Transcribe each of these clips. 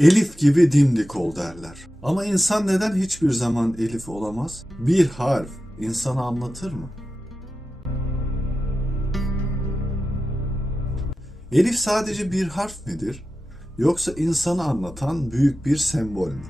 Elif gibi dimdik ol derler. Ama insan neden hiçbir zaman Elif olamaz? Bir harf insanı anlatır mı? Elif sadece bir harf midir? Yoksa insanı anlatan büyük bir sembol mü?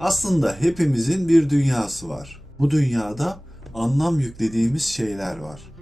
Aslında hepimizin bir dünyası var. Bu dünyada anlam yüklediğimiz şeyler var.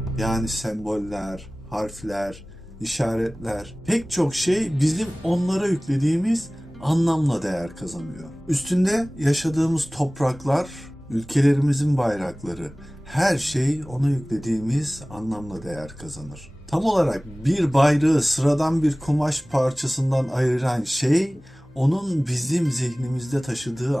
Yani semboller, harfler, işaretler, pek çok şey bizim onlara yüklediğimiz anlamla değer kazanıyor. Üstünde yaşadığımız topraklar, ülkelerimizin bayrakları, her şey ona yüklediğimiz anlamla değer kazanır. Tam olarak bir bayrağı sıradan bir kumaş parçasından ayıran şey onun bizim zihnimizde taşıdığı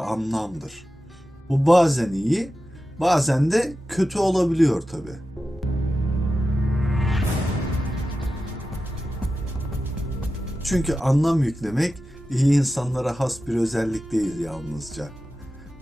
anlamdır. Bu bazen iyi, bazen de kötü olabiliyor tabi. Çünkü anlam yüklemek iyi insanlara has bir özellik değil yalnızca.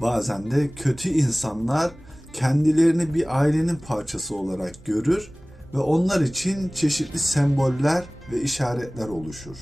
Bazen de kötü insanlar kendilerini bir ailenin parçası olarak görür ve onlar için çeşitli semboller ve işaretler oluşur.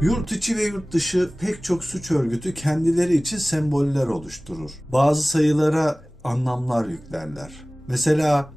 Yurt içi ve yurt dışı pek çok suç örgütü kendileri için semboller oluşturur. Bazı sayılara anlamlar yüklerler. Mesela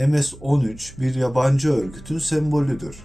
MS-13 bir yabancı örgütün sembolüdür.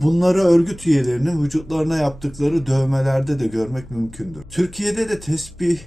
Bunları örgüt üyelerinin vücutlarına yaptıkları dövmelerde de görmek mümkündür. Türkiye'de de tesbih,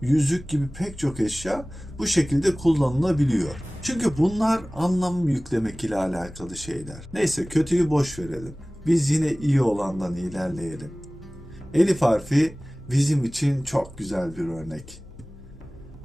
yüzük gibi pek çok eşya bu şekilde kullanılabiliyor. Çünkü bunlar anlam yüklemek ile alakalı şeyler. Neyse kötüyü boş verelim. Biz yine iyi olandan ilerleyelim. Elif harfi bizim için çok güzel bir örnek.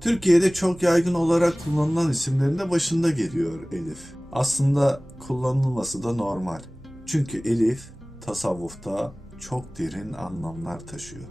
Türkiye'de çok yaygın olarak kullanılan isimlerin de başında geliyor Elif. Aslında kullanılması da normal. Çünkü Elif tasavvufta çok derin anlamlar taşıyor.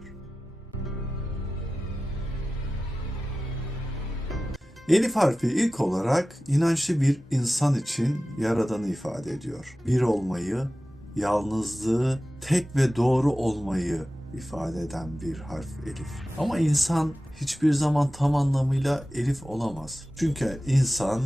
Elif harfi ilk olarak inançlı bir insan için yaradanı ifade ediyor. Bir olmayı, yalnızlığı, tek ve doğru olmayı ifade eden bir harf elif. Ama insan hiçbir zaman tam anlamıyla elif olamaz. Çünkü insan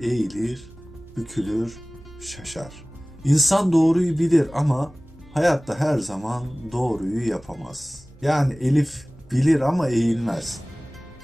eğilir, bükülür, şaşar. İnsan doğruyu bilir ama hayatta her zaman doğruyu yapamaz. Yani elif bilir ama eğilmez.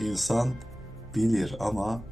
İnsan bilir ama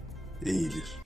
eğilir.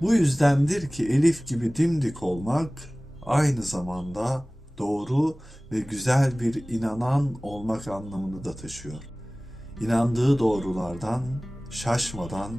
Bu yüzdendir ki Elif gibi dimdik olmak aynı zamanda doğru ve güzel bir inanan olmak anlamını da taşıyor. İnandığı doğrulardan şaşmadan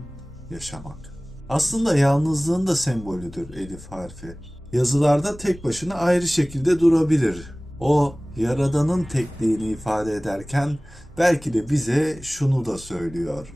yaşamak. Aslında yalnızlığın da sembolüdür Elif harfi. Yazılarda tek başına ayrı şekilde durabilir. O yaradanın tekliğini ifade ederken belki de bize şunu da söylüyor.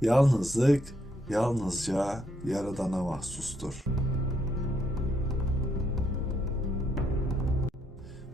Yalnızlık yalnızca yaradana mahsustur.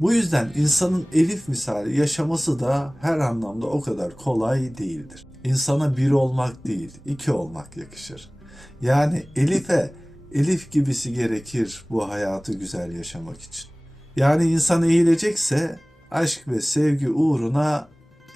Bu yüzden insanın elif misali yaşaması da her anlamda o kadar kolay değildir. İnsana bir olmak değil, iki olmak yakışır. Yani elife, elif gibisi gerekir bu hayatı güzel yaşamak için. Yani insan eğilecekse aşk ve sevgi uğruna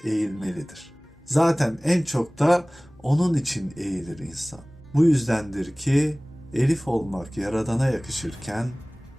eğilmelidir. Zaten en çok da onun için eğilir insan. Bu yüzdendir ki elif olmak yaradana yakışırken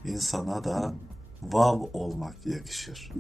insana da vav olmak yakışır.